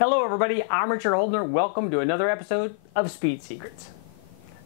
Hello everybody, I'm Richard Holdener. Welcome to another episode of Speed Secrets.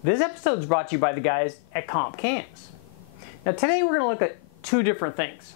This episode is brought to you by the guys at Comp Cams. Now today we're going to look at two different things.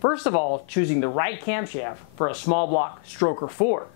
First of all, choosing the right camshaft for a small block stroker Ford.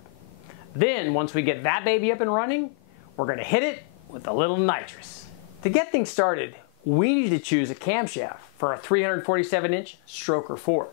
Then, once we get that baby up and running, we're going to hit it with a little nitrous. To get things started, we need to choose a camshaft for a 347 inch stroker Ford.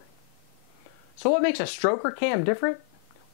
So what makes a stroker cam different?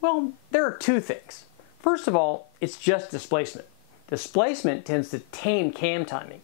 Well, there are two things. First of all, it's just displacement. Displacement tends to tame cam timing,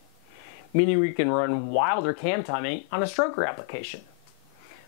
meaning we can run wilder cam timing on a stroker application.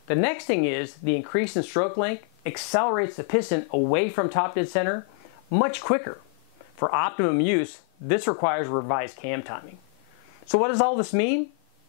The next thing is the increase in stroke length accelerates the piston away from top dead center much quicker. For optimum use, this requires revised cam timing. So what does all this mean?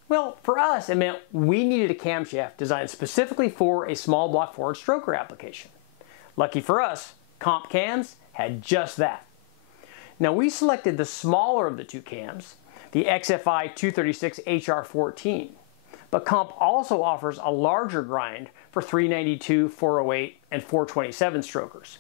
Well, for us, it meant we needed a camshaft designed specifically for a small block Ford stroker application. Lucky for us, Comp Cams had just that. Now we selected the smaller of the two cams, the XFI 236 HR14. But Comp also offers a larger grind for 392, 408, and 427 strokers.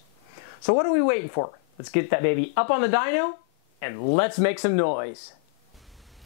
So what are we waiting for? Let's get that baby up on the dyno and let's make some noise.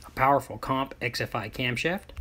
A powerful Comp XFI camshaft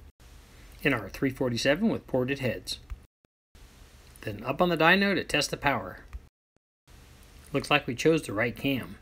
in our 347 with ported heads. Then up on the dyno to test the power. Looks like we chose the right cam.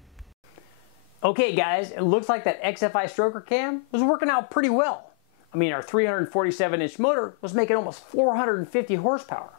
Okay guys, it looks like that XFI stroker cam was working out pretty well. I mean, our 347 inch motor was making almost 450 horsepower.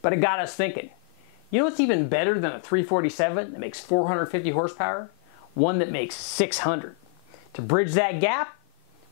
But it got us thinking, you know what's even better than a 347 that makes 450 horsepower? One that makes 600. To bridge that gap,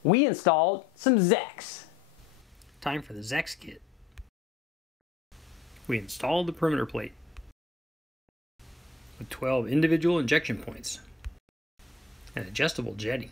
we installed some Zex. Time for the Zex kit. We installed the perimeter plate with 12 individual injection points and adjustable jetting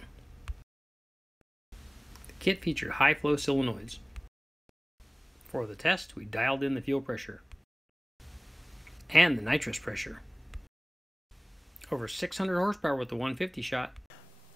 The kit featured high flow solenoids. For the test, we dialed in the fuel pressure and the nitrous pressure. Over 600 horsepower with the 150 shot.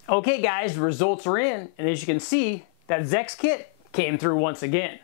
Okay guys, results are in, and as you can see, that Zex kit came through once again.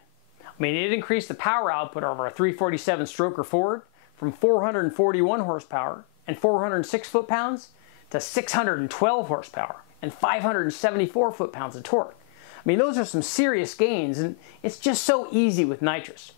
I mean, it increased the power output of our 347 stroker Ford from 441 horsepower and 406 foot-pounds to 612 horsepower and 574 foot-pounds of torque. I mean, those are some serious gains, and it's just so easy with nitrous.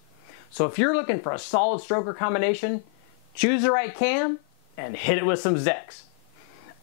So if you're looking for a solid stroker combination, choose the right cam and hit it with some Zex.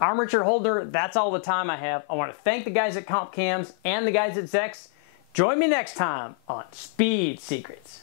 I'm Richard Holdener. That's all the time I have. I want to thank the guys at Comp Cams and the guys at Zex. Join me next time on Speed Secrets.